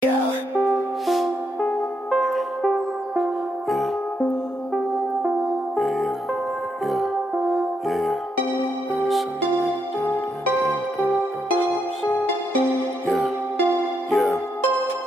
Yeah.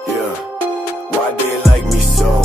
yeah. Why they like me so?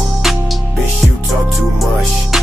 Bitch, you talk too much.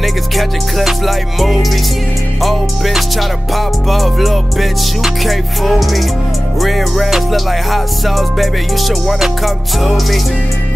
Niggas catching clips like movies. Old bitch try to pop off, little bitch, you can't fool me. Red rags look like hot sauce, baby, you should wanna come to me.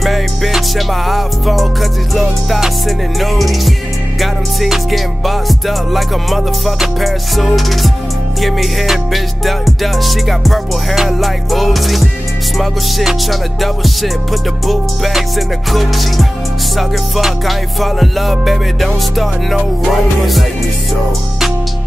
Main bitch in my iPhone, cause these little thoughts in the nudies. Got them teens getting boxed up like a motherfucker pair of Subies. Give me head, bitch, duck, duck. She got purple hair like Uzi. Smuggle shit, tryna double shit. Put the boot bags in the coochie. Suck it, fuck, I ain't fall in love, baby. Don't start no rumors. like me so?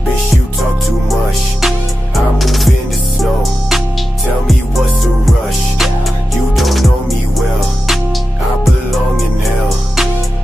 Bitch, you talk too much. I move in the snow. Tell me what's the rush. You don't know me well. I belong in hell.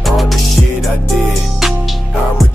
All the shit I did. I'm a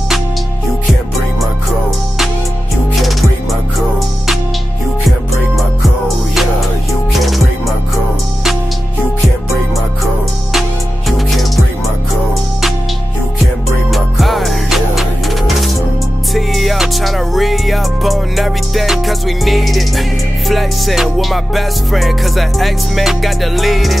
up, tryna re up on everything, cause we need it. Flexing with my best friend, cause her ex man got deleted.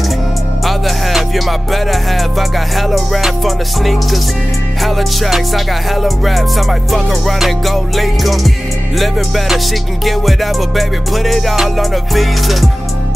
Other half, you're my better half. I got hella rap on the sneakers. Hella tracks, I got hella raps. I might fuck around and go leak 'em. Living better, she can get whatever, baby. Put it all on a visa.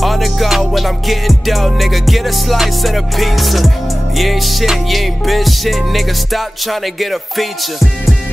On the go when I'm getting dough, nigga. Get a slice of the pizza. You ain't shit, you ain't bitch shit, nigga. Stop trying to get a feature.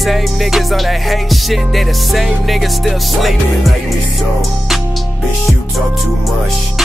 Same niggas on that hate shit, they the same niggas still Why sleeping. they like me so? Bitch, you talk too much.